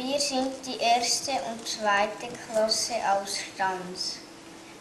Wir sind die erste und zweite Klasse aus Stanz.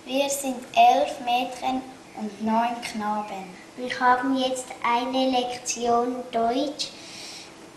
Wir sind elf Mädchen und neun Knaben. Wir haben jetzt eine Lektion Deutsch.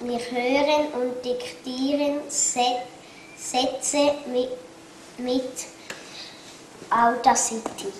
Wir hören und diktieren Sätze mit, mit Audacity.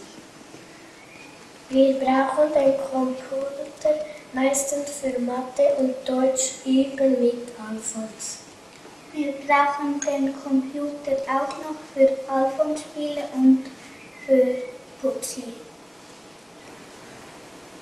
Wir brauchen den Computer meistens für Mathe und Deutsch üben mit Alphons. Wir brauchen den Computer auch noch für Alphonspiele und für Putzli.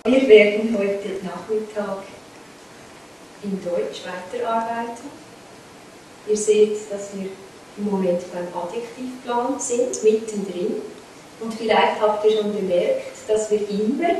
Wir werden heute Nachmittag in Deutsch weiterarbeiten. Ihr seht, dass wir im Moment beim Adjektivplan sind, mittendrin. Und vielleicht habt ihr schon bemerkt, dass wir immer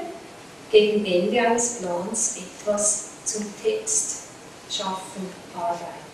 gegen Ende eines Plans etwas zum Text schaffen arbeiten.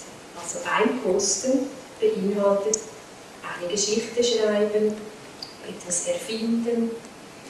Also ein Posten beinhaltet eine Geschichte schreiben, etwas erfinden,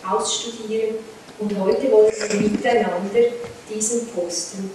ausstudieren und heute wollen wir miteinander diesen Posten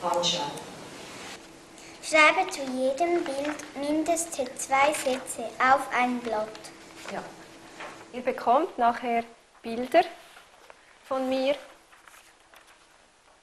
anschauen. Schreibe zu jedem Bild mindestens zwei Sätze auf ein Blatt. Ja. Ihr bekommt nachher Bilder von mir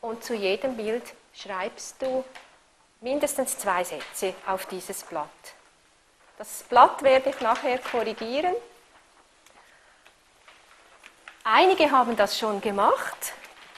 und zu jedem Bild schreibst du mindestens zwei Sätze auf dieses Blatt. Das Blatt werde ich nachher korrigieren. Einige haben das schon gemacht,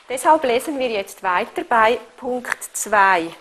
deshalb lesen wir jetzt weiter bei Punkt 2.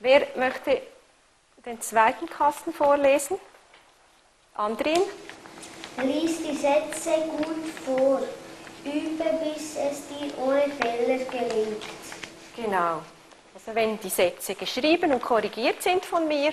Wer möchte den zweiten Kasten vorlesen? Andrin? Lies die Sätze gut vor. Übe, bis es dir ohne Fehler gelingt. Genau. Also wenn die Sätze geschrieben und korrigiert sind von mir,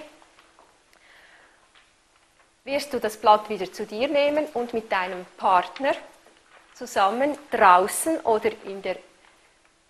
wirst du das Blatt wieder zu dir nehmen und mit deinem Partner zusammen draußen oder in der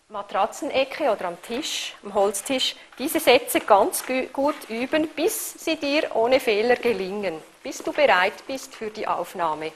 Matratzenecke oder am Tisch, am Holztisch, diese Sätze ganz gut üben, bis sie dir ohne Fehler gelingen, bis du bereit bist für die Aufnahme.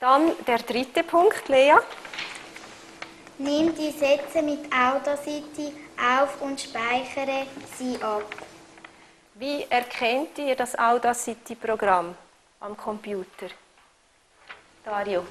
Dann der dritte Punkt, Lea. Nimm die Sätze mit Audacity auf und speichere sie ab. Wie erkennt ihr das Audacity-Programm am Computer? Dario.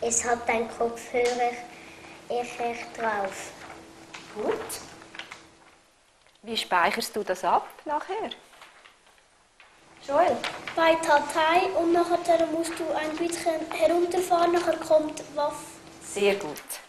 Es hat ein Kopfhörer drauf. Gut. Wie speicherst du das ab nachher? Joel? Bei Datei und nachher musst du ein bisschen herunterfahren, nachher kommt WAF. Sehr gut.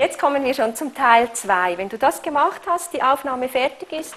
Jetzt kommen wir schon zum Teil 2. Wenn du das gemacht hast, die Aufnahme fertig ist,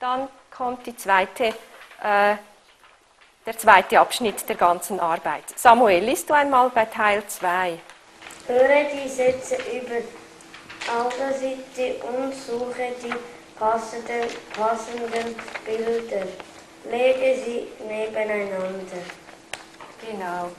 dann kommt zweite, äh, der zweite Abschnitt der ganzen Arbeit. Samuel, liest du einmal bei Teil 2? Höre die Sätze über Audacity und suche die passenden, passenden Bilder. Lege sie nebeneinander. Genau.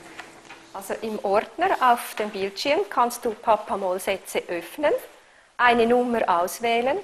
Also im Ordner auf dem Bildschirm kannst du Papamol-Sätze öffnen, eine Nummer auswählen,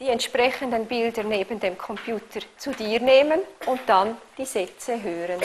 die entsprechenden Bilder neben dem Computer zu dir nehmen und dann die Sätze hören.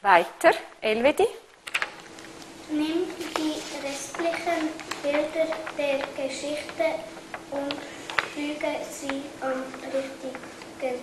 Weiter, Elvedi. Nimm die restlichen Bilder der Geschichte und füge sie am richtigen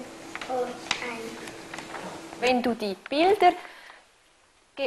Ort ein. Wenn du die Bilder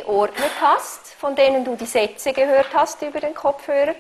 geordnet hast, von denen du die Sätze gehört hast über den Kopfhörer,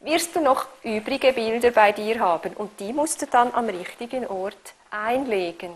wirst du noch übrige Bilder bei dir haben und die musst du dann am richtigen Ort einlegen,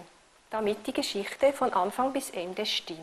damit die Geschichte von Anfang bis Ende stimmt.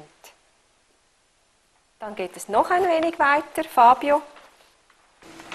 Dann geht es noch ein wenig weiter. Fabio?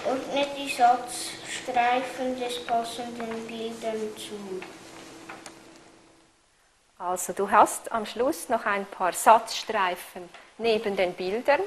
Ordne die Satzstreifen des passenden Bildern zu. Also du hast am Schluss noch ein paar Satzstreifen neben den Bildern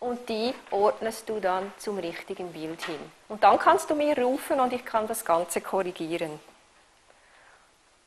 und die ordnest du dann zum richtigen Bild hin. Und dann kannst du mir rufen und ich kann das Ganze korrigieren.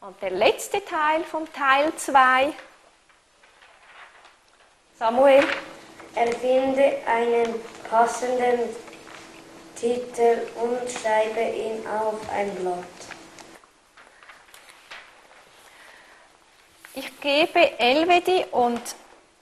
Und der letzte Teil vom Teil 2. Samuel. Erfinde einen passenden Titel und schreibe ihn auf ein Blatt. Ich gebe Elvedi und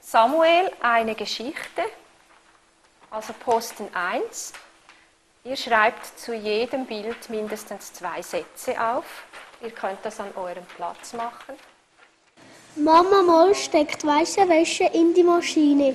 Samuel eine Geschichte, also Posten 1. Ihr schreibt zu jedem Bild mindestens zwei Sätze auf. Ihr könnt das an eurem Platz machen. Mama Moll steckt weiße Wäsche in die Maschine.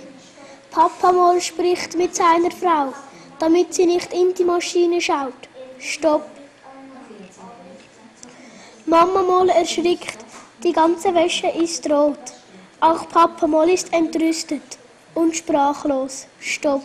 Papa Moll spricht mit seiner Frau, damit sie nicht in die Maschine schaut. Stopp. Mama Moll erschrickt. Die ganze Wäsche ist rot. Auch Papa Moll ist entrüstet und sprachlos. Stopp.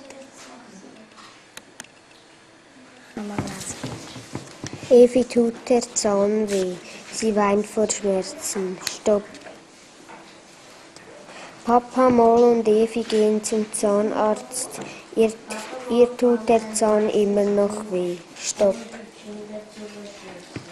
Evi tut der Zahn weh. Sie weint vor Schmerzen. Stopp. Papa, Moll und Evi gehen zum Zahnarzt. Ihr, ihr tut der Zahn immer noch weh. Stopp.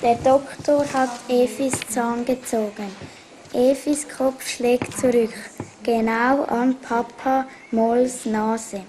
Der Doktor hat Evis Zahn gezogen. Evis Kopf schlägt zurück, genau an Papa Molls Nase.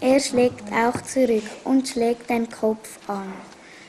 Er schlägt auch zurück und schlägt den Kopf an.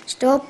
Stopp!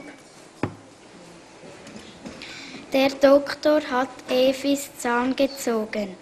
Der Doktor hat Evis Zahn gezogen.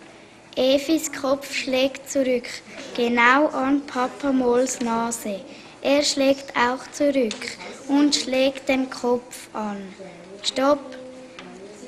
Evis Kopf schlägt zurück, genau an Papa Molls Nase. Er schlägt auch zurück und schlägt den Kopf an. Stopp!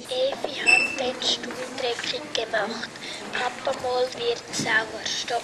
Evi hat den Stuhl dreckig gemacht. Papa Moll wird sauer. Stopp.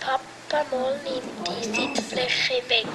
Papa Moll nimmt die Sitzfläche weg.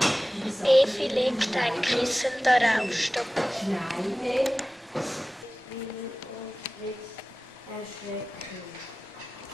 Evi legt ein Kissen darauf. Stopp. Erschrecken.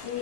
Sie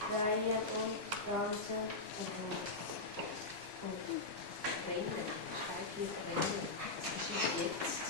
schreien und tanzen herum. Rennen. Schreibt wird rennen. Das geschieht jetzt.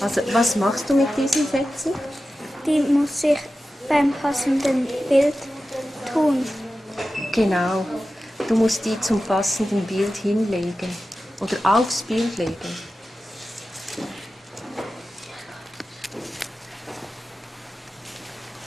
Also, was machst du mit diesen Sätzen? Die muss ich beim passenden Bild tun. Genau. Du musst die zum passenden Bild hinlegen oder aufs Bild legen.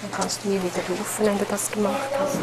Dann kannst du mir wieder rufen, wenn du das gemacht hast.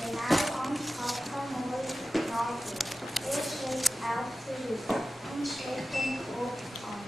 Genau an Papa Molls Nase. Er schlägt auch zurück und schlägt den Kopf an.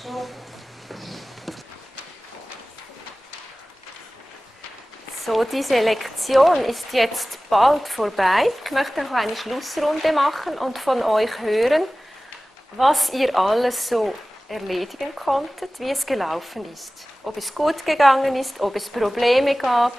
Stopp! So, diese Lektion ist jetzt bald vorbei. Ich möchte noch eine Schlussrunde machen und von euch hören, was ihr alles so erledigen konntet, wie es gelaufen ist. Ob es gut gegangen ist, ob es Probleme gab.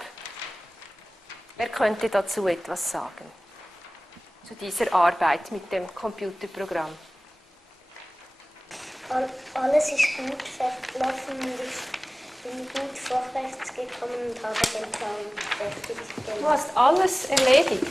Wer könnte dazu etwas sagen? Zu dieser Arbeit mit dem Computerprogramm. All- Alles ist gut verlaufen und ich bin gut vorwärts gekommen und habe den Plan fertig Du hast alles erledigt.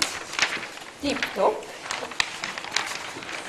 Tipptopp.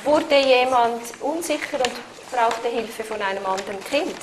Wurde jemand unsicher und brauchte Hilfe von einem anderen Kind?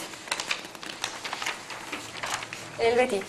Elvedi,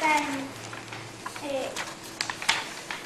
Beim, äh,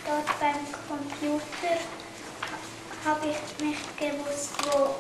dort beim Computer habe ich nicht gewusst, wo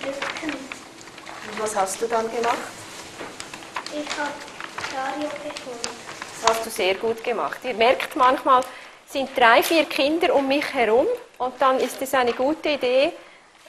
drücken. und was hast du dann gemacht? Ich habe Dario geholt. Das hast du sehr gut gemacht. Ihr merkt manchmal, sind drei, vier Kinder um mich herum und dann ist es eine gute Idee,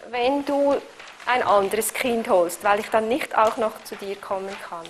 wenn du ein anderes Kind holst, weil ich dann nicht auch noch zu dir kommen kann.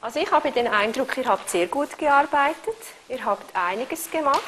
Also ich habe den Eindruck, ihr habt sehr gut gearbeitet, ihr habt einiges gemacht.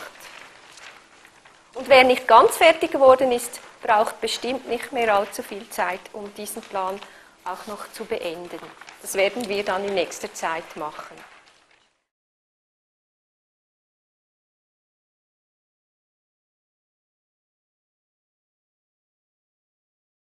Und wer nicht ganz fertig geworden ist, braucht bestimmt nicht mehr allzu viel Zeit, um diesen Plan auch noch zu beenden. Das werden wir dann in nächster Zeit machen.